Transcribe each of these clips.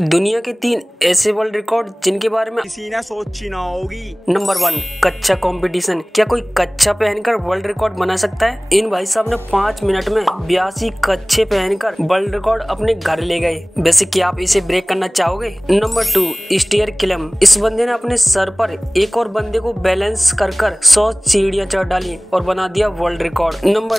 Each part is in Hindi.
दुनिया के तीन ऐसे वर्ल्ड रिकॉर्ड जिनके बारे में किसी ने सोची ना होगी। नंबर वन कच्चा कंपटीशन क्या कोई कच्चा पहनकर वर्ल्ड रिकॉर्ड बना सकता है? इन भाई साहब ने पाँच मिनट में बयासी कच्चे पहनकर वर्ल्ड रिकॉर्ड अपने घर ले गए। वैसे क्या आप इसे ब्रेक करना चाहोगे? नंबर टू स्टेयर क्लम इस बंदे ने अपने सर पर एक और बंदे को बैलेंस कर कर सौ सीढ़ियाँ चढ़ डाली और बना दिया world record number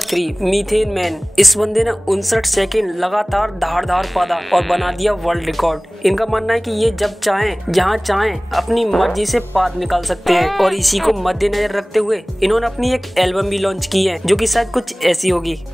three methane man इस बंदे ने उनसठ सेकेंड लगातार धार धार पादा और बना दिया वर्ल्ड रिकॉर्ड इनका मानना है कि ये जब चाहें, जहाँ चाहें, अपनी मर्ज़ी से पाद निकाल सकते हैं। और इसी को मद्देनजर रखते हुए इन्होंने अपनी एक एल्बम भी लॉन्च की है, जो कि शायद कुछ ऐसी होगी।